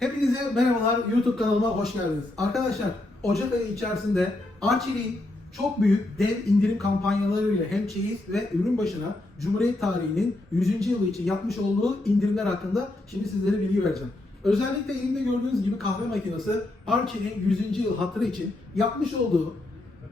Hepinize merhabalar YouTube kanalıma hoş geldiniz. Arkadaşlar Ocak ayı içerisinde Arçelik'in çok büyük dev indirim kampanyalarıyla hem çeyiz ve ürün başına Cumhuriyet tarihinin 100. yılı için yapmış olduğu indirimler hakkında şimdi sizlere bilgi vereceğim. Özellikle elimde gördüğünüz gibi kahve makinesi Arçelik'in 100. yıl hatırı için yapmış olduğu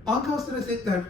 Ankastre setler,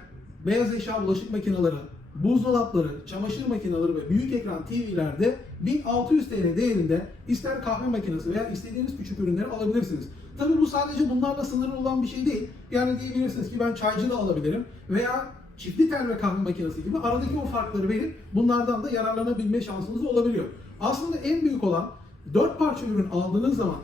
beyaz eşya bulaşık makineleri, buzdolapları, çamaşır makineleri ve büyük ekran TV'lerde 1600 TL değerinde ister kahve makinesi veya istediğiniz küçük ürünleri alabilirsiniz. Tabii bu sadece bunlarla sınırlı olan bir şey değil. Yani diyebilirsiniz ki ben çaycı da alabilirim veya çiftli tel ve kahve makinesi gibi aradaki o farkları verip bunlardan da yararlanabilme şansınız olabiliyor. Aslında en büyük olan 4 parça ürün aldığınız zaman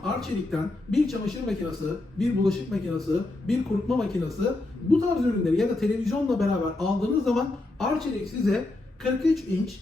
Arçelik'ten bir çamaşır makinesi, bir bulaşık makinesi, bir kurutma makinesi bu tarz ürünleri ya da televizyonla beraber aldığınız zaman Arçelik size 43 inç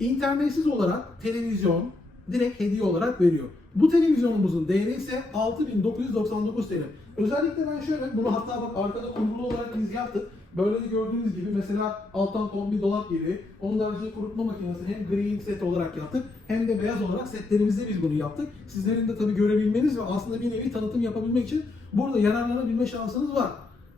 internetsiz olarak televizyon direkt hediye olarak veriyor. Bu televizyonumuzun değeri ise 6999 TL. Özellikle ben şöyle, bunu hatta bak arkada kurulu olarak biz yaptık. Böyle de gördüğünüz gibi mesela alttan kombi dolap gibi, onun haricinde kurutma makinesi hem green set olarak yaptık hem de beyaz olarak setlerimizde biz bunu yaptık. Sizlerin de tabii görebilmeniz ve aslında bir nevi tanıtım yapabilmek için burada yararlanabilme şansınız var.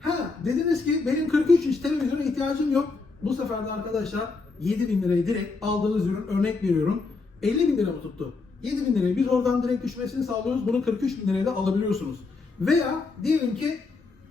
Ha dediniz ki benim 43 inç televizyona ihtiyacım yok. Bu sefer de arkadaşlar 7000 lirayı direkt aldığınız ürün örnek veriyorum. 50 bin lira mı tuttu? 7 bin lirayı biz oradan direkt düşmesini sağlıyoruz. Bunu 43 bin liraya da alabiliyorsunuz. Veya diyelim ki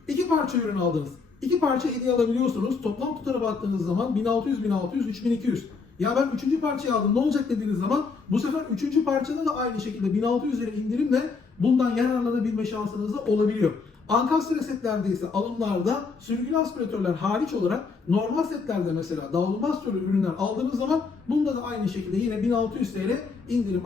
iki parça ürün aldınız. İki parça hediye alabiliyorsunuz. Toplam tutara baktığınız zaman 1600, 1600, 3200. Ya ben üçüncü parçayı aldım ne olacak dediğiniz zaman bu sefer üçüncü parçada da aynı şekilde 1600 lira indirimle bundan yararlanabilme şansınız da olabiliyor. Ankastre setlerde ise alımlarda sürgülü aspiratörler hariç olarak normal setlerde mesela davlumbaz türlü ürünler aldığınız zaman bunda da aynı şekilde yine 1600 TL indirim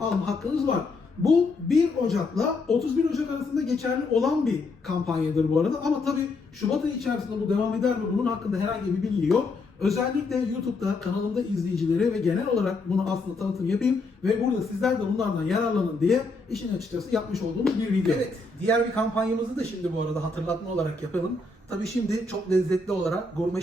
alma hakkınız var. Bu 1 Ocak'la 31 Ocak arasında geçerli olan bir kampanyadır bu arada. Ama tabii Şubat ayı içerisinde bu devam eder ve bunun hakkında herhangi bir bilgi yok. Özellikle YouTube'da kanalımda izleyicilere ve genel olarak bunu aslında tanıtım yapayım ve burada sizler de bunlardan yararlanın diye işin açıkçası yapmış olduğumuz bir video. Evet, diğer bir kampanyamızı da şimdi bu arada hatırlatma olarak yapalım. Tabii şimdi çok lezzetli olarak gurme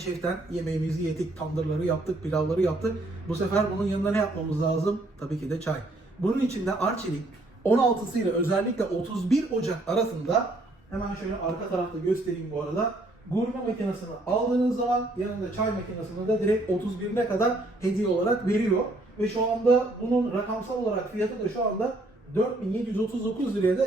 şeften yemeğimizi yedik, tandırları yaptık, pilavları yaptık. Bu sefer bunun yanında ne yapmamız lazım? Tabii ki de çay. Bunun için de Arçelik 16'sı ile özellikle 31 Ocak arasında hemen şöyle arka tarafta göstereyim bu arada. Gurme makinesini aldığınız zaman yanında çay makinesini de direkt 31'ine kadar hediye olarak veriyor. Ve şu anda bunun rakamsal olarak fiyatı da şu anda 4739 liraya da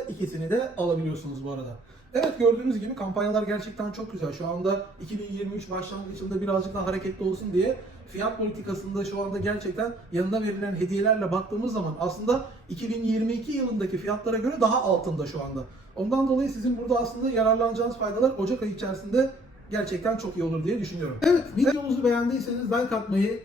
ikisini de alabiliyorsunuz bu arada. Evet gördüğünüz gibi kampanyalar gerçekten çok güzel. Şu anda 2023 başlangıcında birazcık daha hareketli olsun diye fiyat politikasında şu anda gerçekten yanına verilen hediyelerle baktığımız zaman aslında 2022 yılındaki fiyatlara göre daha altında şu anda. Ondan dolayı sizin burada aslında yararlanacağınız faydalar Ocak ayı içerisinde gerçekten çok iyi olur diye düşünüyorum. Evet videomuzu beğendiyseniz like atmayı,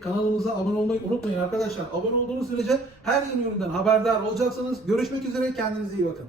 kanalımıza abone olmayı unutmayın arkadaşlar. Abone olduğunuz sürece her yeni üründen haberdar olacaksınız. Görüşmek üzere kendinize iyi bakın.